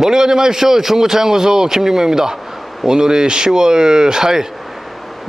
멀리 가지 마십시오. 중고차 연구소 김중명입니다. 오늘이 10월 4일.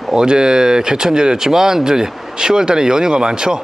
어제 개천절이었지만 이제 10월 달에 연휴가 많죠.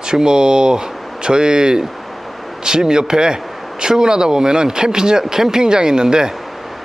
지금 뭐 저희 집 옆에 출근하다 보면은 캠핑장, 캠핑장이 있는데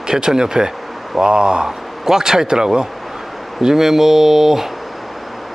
개천 옆에 와 꽉 차 있더라고요. 요즘에 뭐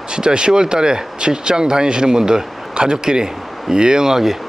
진짜 10월 달에 직장 다니시는 분들 가족끼리 여행하기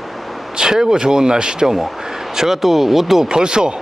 최고 좋은 날씨죠 뭐. 제가 또 옷도 벌써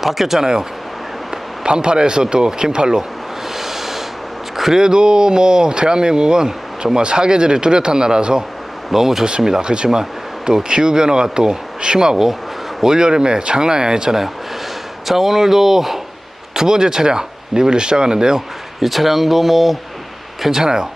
바뀌었잖아요. 반팔에서 또 긴팔로. 그래도 뭐 대한민국은 정말 사계절이 뚜렷한 나라서 너무 좋습니다. 그렇지만 또 기후변화가 또 심하고 올여름에 장난이 아니잖아요. 자 오늘도 두 번째 차량 리뷰를 시작하는데요. 이 차량도 뭐 괜찮아요.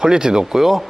퀄리티 높고요.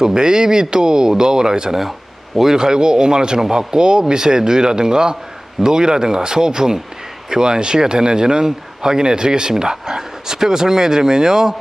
또 매입이 또 노하우라고 했잖아요 오일 갈고 5만원처럼 받고 미세 누이라든가 녹이라든가 소모품 교환 시가 됐는지는 확인해 드리겠습니다. 스펙을 설명해 드리면요.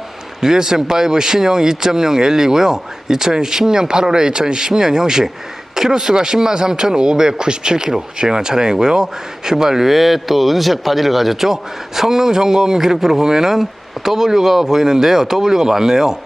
USM5 신형 2.0 L이고요. 2010년 8월에 2010년 형식. 키로수가 103,597km 주행한 차량이고요. 휘발유에 또 은색 바디를 가졌죠. 성능 점검 기록부를 보면은 W가 보이는데요. W가 맞네요.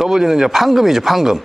W는 이제 판금이죠 판금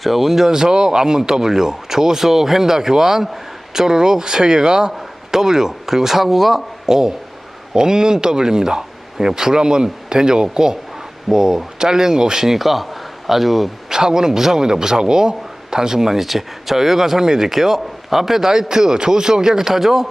자, 운전석 앞문 W 조수석 휀다 교환 쪼르륵 세 개가 W 그리고 사고가 O. 없는 W입니다. 그냥 불 한번 된 적 없고 뭐 잘린 거 없으니까 아주 사고는 무사고입니다 무사고. 단순만 있지. 자 여기가 설명해 드릴게요. 앞에 나이트 조수석 깨끗하죠?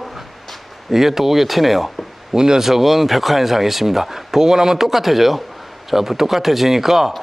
이게 또 오게 튀네요. 운전석은 백화 현상이 있습니다. 보고 나면 똑같아져요 자 똑같아지니까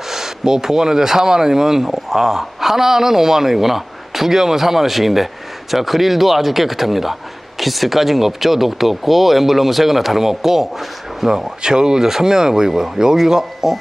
뭐 보관하는데 4만 원이면 아 하나는 5만 원이구나. 두 개 하면 4만 원씩인데. 자 그릴도 아주 깨끗합니다. 기스 까진 거 없죠? 녹도 없고 엠블럼은 새거나 다름없고. 어, 제 얼굴도 선명해 보이고요. 여기가 어?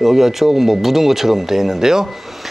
여기가 조금 뭐 묻은 것처럼 되어 있는데요.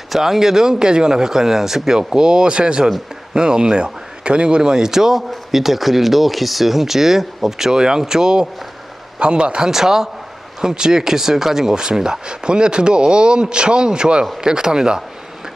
자 안개등 깨지거나 백화점 습기 없고 센서는 없네요. 견인고리만 있죠? 밑에 그릴도 기스 흠집 없죠? 양쪽 반바 단차 흠집 기스 까진 거 없습니다. 본네트도 엄청 좋아요. 깨끗합니다.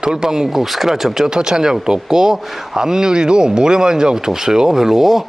돌방 문콕 스크래치 없죠. 터치한 자국도 없고 앞유리도 모래 맞은 자국도 없어요. 별로.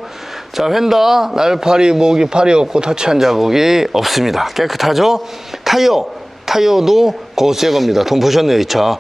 자 휀다. 날파리 목이 팔이 없고 터치한 자국이 없습니다. 깨끗하죠? 타이어. 타이어도 거새 겁니다. 돈 보셨네요 이 차.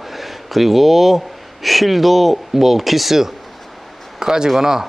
그리고 휠도 뭐 기스 까지거나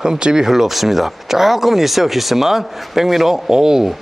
흠집이 별로 없습니다. 조금은 있어요 기스만. 백미러. 오우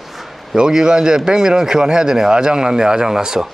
여기가 이제 백미러는 교환해야 되네요 아장났네 아장났어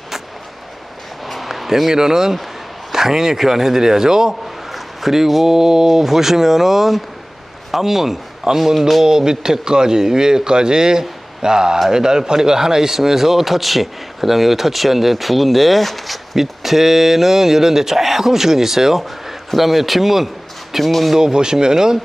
백미러는 당연히 교환해 드려야죠. 그리고 보시면은 앞문, 앞문도 밑에까지, 위에까지, 야, 여기 날파리가 하나 있으면서 터치. 그 다음에 여기 터치한데 두 군데, 밑에는 이런 데 조금씩은 있어요. 그 다음에 뒷문, 뒷문도 보시면은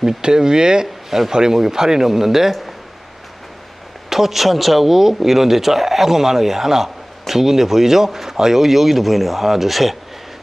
밑에 위에 날파리 목이 팔이 넘는데 터치한 자국 이런 데 조그만하게 하나 두 군데 보이죠? 아 여기 여기도 보이네요. 하나 둘 셋.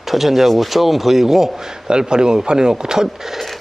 터치 한 자국 조금 보이고 날파리 목이 팔이 높고 터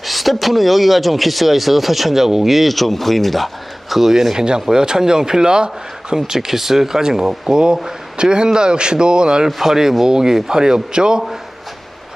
스태프는 여기가 좀 기스가 있어서 터치 한 자국이 좀 보입니다. 그거 외에는 괜찮고요. 천정 필라 흠집 기스 까진 거 없고 뒤에 핸다 역시도 날파리 목이 팔이 없죠?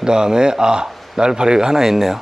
그 다음에 아 날파리가 하나 있네요.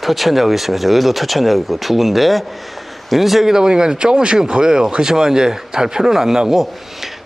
터치 한 자국이 있으면서 여기도 터치 한 자국 있고 두 군데 은색이다 보니까 조금씩은 보여요. 그렇지만 이제 잘 표는 안 나고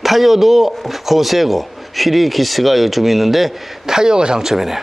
타이어도 거세고 휠이 기스가 좀 있는데 타이어가 장점이네요.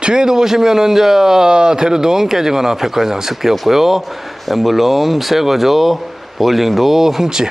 뒤에도 보시면은 자 대로등 깨지거나 백화점 습기 없고요. 엠블럼 새 거죠. 볼링도 흠집.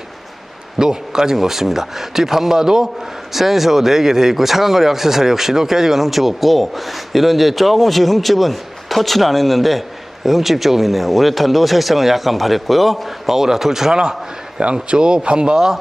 도 까진 거 없습니다. 뒤 반바도 센서 4개 돼 있고 차간거리 액세서리 역시도 깨지거나 흠집 없고 이런 이제 조금씩 흠집은 터치는 안 했는데 흠집 조금 있네요. 우레탄도 색상은 약간 바랬고요. 마우라 돌출 하나, 양쪽 반바,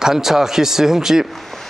단차 기스 흠집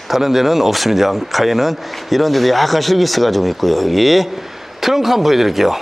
다른 데는 없습니다. 가에는 이런 데도 약간 실기스가 좀 있고요. 여기 트렁크 한번 보여드릴게요.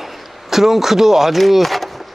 트렁크도 아주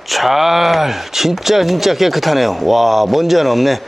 잘 진짜 진짜 깨끗하네요. 와 먼지 하나 없네.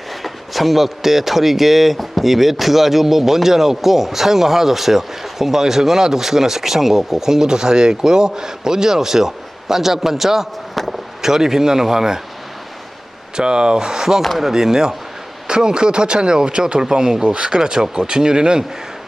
삼각대, 털이개, 이 매트가 아주 뭐 먼지 하나 없고 사용감 하나도 없어요. 곰팡이 쓰거나 녹쓰거나 스키찬 거 없고 공구도 다 되어 있고요. 먼지 하나 없어요. 반짝반짝 별이 빛나는 밤에 자 후방 카메라도 있네요 트렁크 터치한 적 없죠 돌방 문고 스크래치 없고 뒷유리는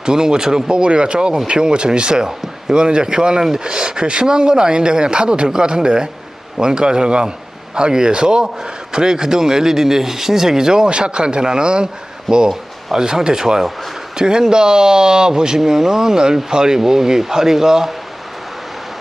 누는 것처럼 뽀글이가 조금 비운 것처럼 있어요 이거는 이제 교환하는데 그게 심한 건 아닌데 그냥 타도 될 것 같은데 원가 절감 하기 위해서 브레이크 등 LED인데 흰색이죠. 샤크 안테나는 뭐 아주 상태 좋아요. 뒤 휀다 보시면은 날파리, 모기, 파리가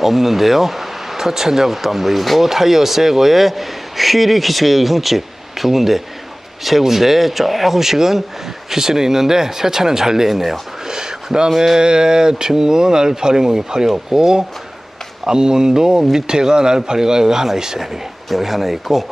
없는데요. 터치 한 자국도 안 보이고 타이어 새 거에 휠이 키스가 여기 흠집 두 군데 세 군데 조금씩은 키스는 있는데 새 차는 잘 돼 있네요. 그 다음에 뒷문 알파리 목이 팔이 없고 앞문도 밑에가 날파리가 여기 하나 있어요. 여기, 여기 하나 있고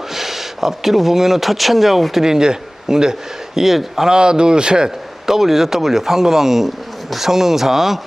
앞뒤로 보면은 터치한 자국들이 이제 근데 이게 하나 둘 셋 W죠 W 판금왕 성능상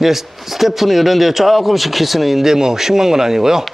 이제 스태프는 이런 데 조금씩 키스는 있는데 뭐 심한 건 아니고요.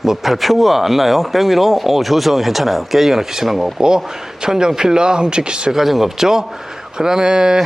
뭐 별 표가 안 나요. 백미로 어 조성 괜찮아요. 깨지거나 키스는 거 없고 천정 필라 흠집 키스까지는 거 없죠. 그 다음에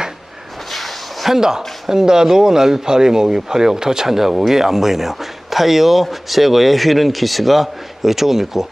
펜다 펜다도 날파리 목이 파리하고 터치한 자국이 안 보이네요. 타이어 새 거에 휠은 키스가 여기 조금 있고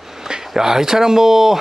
야 이 차량 뭐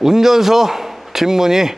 운전석 뒷문이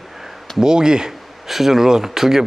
모기 수준으로 두 개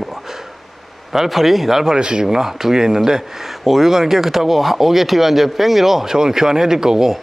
날파리? 날파리 수준이구나. 두 개 있는데 뭐 외관은 깨끗하고 하- 오게티가 이제 백미러 저건 교환해 드릴 거고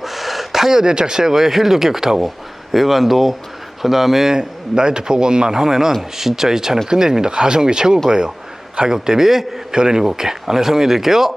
타이어 대짝 새 거에 휠도 깨끗하고 외관도 그 다음에 나이트 복원만 하면은 진짜 이 차는 끝내줍니다. 가성비 최고일 거예요. 가격 대비 별은 일곱 개. 안에 설명해 드릴게요.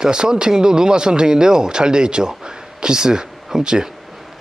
자 썬팅도 루마 썬팅인데요. 잘 돼 있죠. 기스 흠집.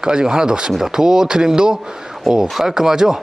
까지가 하나도 없습니다. 도어 트림도 오 깔끔하죠?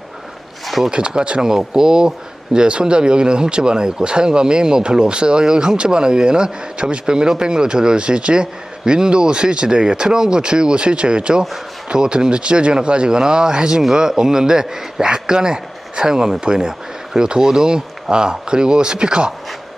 도어 캐치 까칠한 거 없고 이제 손잡이 여기는 흠집 하나 있고 사용감이 뭐 별로 없어요. 여기 흠집 하나 위에는 접이식 백미러 백미러 조절 스위치 윈도우 스위치 4개 트렁크 주유구 스위치가 있죠? 도어 트림도 찢어지거나 까지거나 해진 거 없는데 약간의 사용감이 보이네요. 그리고 도어 등 아 그리고 스피커.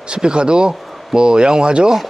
스피커도 뭐 양호하죠?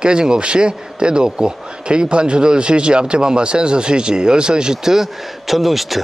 깨진 거 없이 때도 없고. 계기판 조절 스위치 앞뒤 반바 센서 스위치 열선 시트 전동 시트.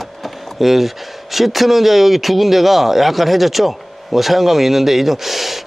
예, 시트는 이제 여기 두 군데가 약간 해졌죠 뭐 사용감이 있는데 이, 좀-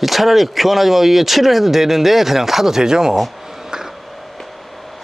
이 차라리 교환하지 말고 이게 칠을 해도 되는데 그냥 타도 되죠 뭐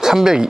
300,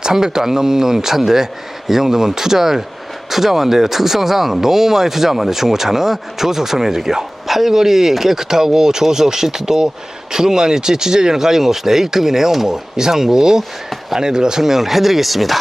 300도 안 넘는 차인데 이 정도면 투자할 투자만 돼요. 특성상 너무 많이 투자하면 안 돼요. 중고차는 조수석 설명해 드릴게요. 팔걸이 깨끗하고 조수석 시트도 주름만 있지 찢어지는 까지는 없습니다. A급이네요. 뭐 이상부 안에 들어가 설명을 해 드리겠습니다.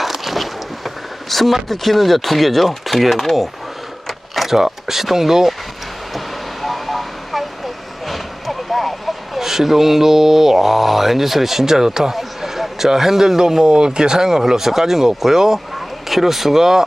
스마트 키는 이제 두 개죠. 두 개고 자 시동도. 시동도. 아 엔진 소리 진짜 좋다. 자 핸들도 뭐 이렇게 사용감 별로 없어요. 까진 거 없고요. 키로수가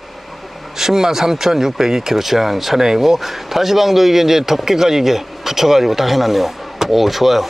10만 3,602km 주행한 차량이고 다시방도 이게 이제 덮개까지 이게 붙여가지고 딱 해놨네요. 오 좋아요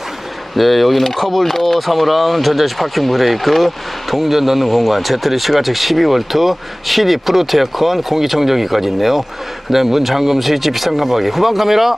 네 여기는 커블도 사무랑 전자식 파킹 브레이크 동전 넣는 공간 제트리 시가책 12V CD 프로트 에어컨 공기청정기까지 있네요 그 다음에 문 잠금 스위치 비상 깜빡이 후방 카메라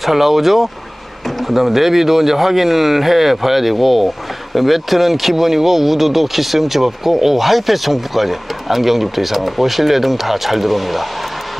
잘 나오죠? 그 다음에 내비도 이제 확인을 해 봐야 되고, 매트는 기본이고, 우드도 키스 흠집 없고, 오, 하이패스 정품까지. 안경집도 이상 없고, 실내 등 다 잘 들어옵니다.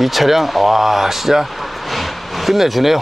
이 차량, 와, 진짜 끝내주네요.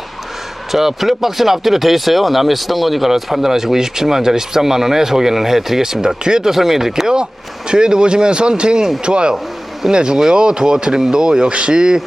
자, 블랙박스는 앞뒤로 돼 있어요. 남이 쓰던 거니까 알아서 판단하시고, 27만원짜리 13만원에 소개는 해 드리겠습니다. 뒤에 또 설명해 드릴게요. 뒤에도 보시면 썬팅 좋아요. 끝내주고요. 도어 트림도 역시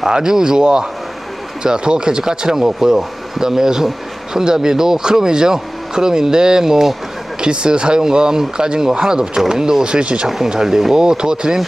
아주 좋아. 자, 도어 캐치 까칠한 거 없고요. 그 다음에 손잡이도 크롬이죠. 크롬인데, 뭐, 기스 사용감 까진 거 하나도 없죠. 윈도우 스위치 작동 잘 되고, 도어 트림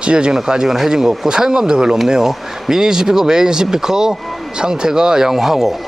찢어지거나 까지거나 해진 거 없고, 사용감도 별로 없네요. 미니 스피커, 메인 스피커 상태가 양호하고,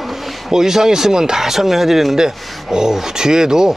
뭐, 이상 있으면 다 설명해 드리는데, 오 뒤에도,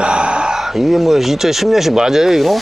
야 이게 뭐, 2010년식 맞아요, 이거?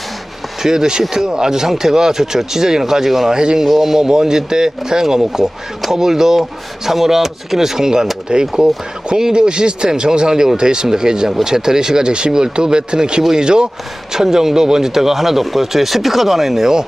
뒤에도 시트 아주 상태가 좋죠. 찢어지거나 까지거나 해진 거, 뭐 먼지 때 사용감 없고, 커블도 사물함 스키니스 공간도 돼 있고, 공조 시스템 정상적으로 돼 있습니다. 깨지지 않고, 제터리 시가적 12V, 매트는 기본이죠. 천정도 먼지 때가 하나도 없고, 뒤에 스피커도 하나 있네요.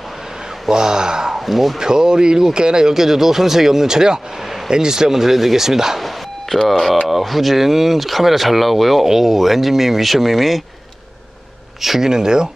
와, 뭐 별이 7개나 10개 줘도 손색이 없는 차량, 엔지스 한번 들려드리겠습니다. 자, 후진 카메라 잘 나오고요. 오, 엔진 밈, 미션 밈이 죽이는데요.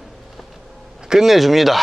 끝내줍니다.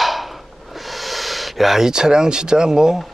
야, 이 차량 진짜 뭐,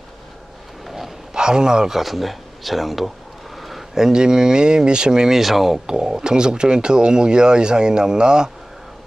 바로 나갈 것 같은데, 이 차량도. 엔진 밈이, 미션 밈이 이상 없고, 등속 조인트 오무기야 이상이 남나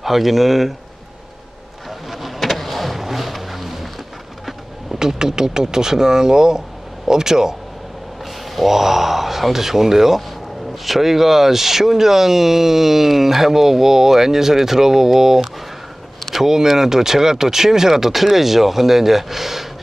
확인을 뚝뚝뚝뚝뚝 소리 나는 거 없죠? 와, 상태 좋은데요? 저희가 시운전 해보고 엔진 소리 들어보고 좋으면은 또 제가 또 취임새가 또 틀려지죠. 근데 이제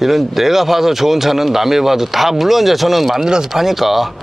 이런 내가 봐서 좋은 차는 남이 봐도 다 물론 이제 저는 만들어서 파니까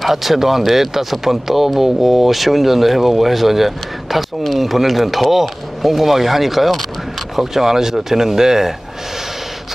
하체도 한 네 다섯 번 떠보고 시운전도 해보고 해서 이제 탁송 보낼 때는 더 꼼꼼하게 하니까요. 걱정 안 하셔도 되는데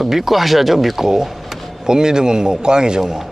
그래서 믿고 하셔야죠. 믿고 못 믿으면 뭐 꽝이죠 뭐.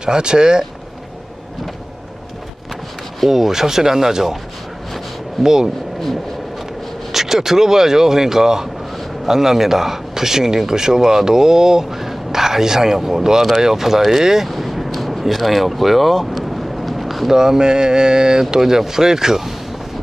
자 하체 오 샵소리 안 나죠. 뭐 직접 들어봐야죠. 그러니까 안 납니다. 부싱 링크 쇼바도 다 이상이었고 노아다이 어퍼다이 이상이었고요. 그 다음에 또 이제 브레이크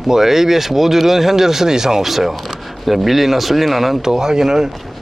뭐 ABS 모듈은 현재로서는 이상 없어요. 밀리나 쏠리나는 또 확인을 해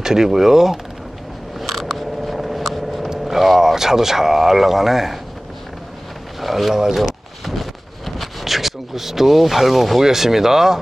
드리고요. 야 차도 잘 나가네. 잘 나가죠. 직선 코스도 밟아 보겠습니다.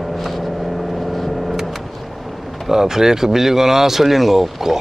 아, 브레이크 밀리거나 쏠리는 거 없고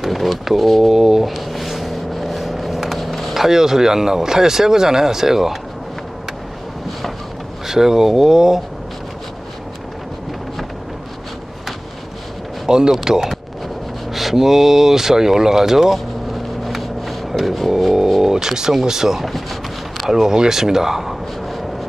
그리고 또 타이어 소리 안 나고 타이어 새 거잖아요 새 거. 새 거고 언덕도 스무스하게 올라가죠? 그리고 직선 코스 밟아 보겠습니다.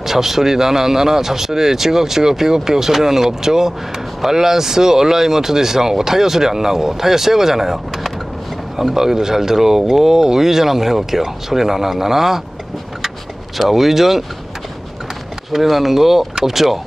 잡소리 나나 안 나나 잡소리 찌걱찌걱 삐걱삐걱 소리 나는 거 없죠? 밸런스 얼라이먼트도 이상하고 타이어 소리 안 나고 타이어 새 거잖아요. 깜빡이도 잘 들어오고 우회전 한번 해볼게요. 소리 나나 안 나나. 자 우회전. 소리 나는 거 없죠?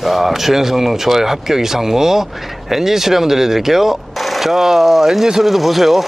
자 주행 성능 좋아요. 합격 이상무 엔진 소리 한번 들려드릴게요. 자 엔진 소리도 보세요.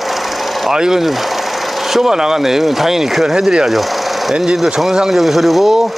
아 이건 좀 쇼바 나갔네. 이건 당연히 교환해드려야죠. 엔진도 정상적인 소리고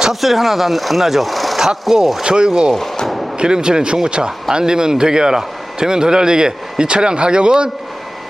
찹소리 하나도 안, 안 나죠. 닫고 조이고 기름칠은 중고차. 안 되면 되게 하라. 되면 더 잘 되게. 이 차량 가격은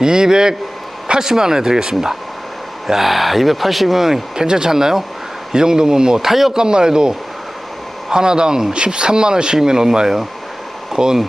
280만 원에 드리겠습니다. 야 280이면 괜찮지 않나요? 이 정도면 뭐 타이어 값만 해도 하나당 13만 원씩이면 얼마예요? 그건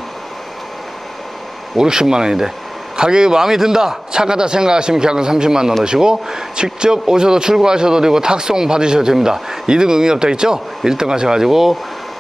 5, 60만 원인데. 가격이 마음에 든다. 착하다 생각하시면 계약금 30만 원 넣으시고 직접 오셔도 출고하셔도 되고 탁송 받으셔도 됩니다. 2등 의미 없다 했죠? 1등 하셔가지고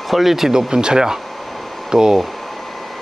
퀄리티 높은 차량 또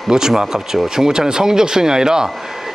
놓치면 아깝죠. 중고차는 성적순이 아니라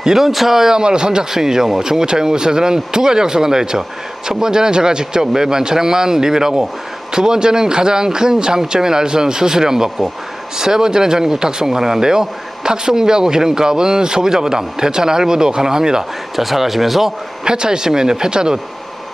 이런 차야말로 선착순이죠 뭐. 중고차 연구소에서는 두 가지 약속한다 했죠. 첫 번째는 제가 직접 매반 차량만 리뷰하고 두 번째는 가장 큰 장점인 알선 수수료 안 받고 세 번째는 전국 탁송 가능한데요. 탁송비하고 기름값은 소비자 부담 대차나 할부도 가능합니다. 자 사가시면서 폐차 있으면 폐차도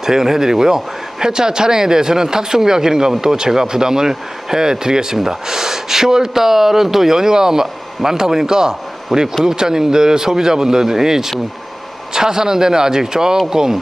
대응을 해드리고요. 폐차 차량에 대해서는 탁송비와 기름값은 또 제가 부담을 해드리겠습니다. 10월 달은 또 연휴가 마- 많다 보니까 우리 구독자님들 소비자분들이 지금 차 사는 데는 아직 조금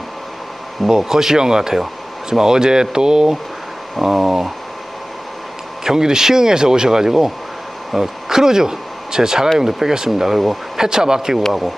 뭐 거시기한 것 같아요. 하지만 어제 또 어, 경기도 시흥에서 오셔가지고 어, 크루즈 제 자가용도 뺏겼습니다. 그리고 폐차 맡기고 가고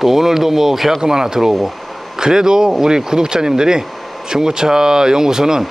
또 오늘도 뭐 계약금 하나 들어오고 그래도 우리 구독자님들이 중고차 연구소는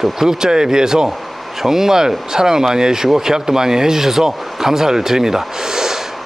그 구독자에 비해서 정말 사랑을 많이 해주시고 계약도 많이 해주셔서 감사를 드립니다.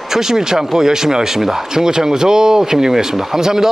초심 잃지 않고 열심히 하겠습니다. 중고차 연구소 김림우였습니다. 감사합니다.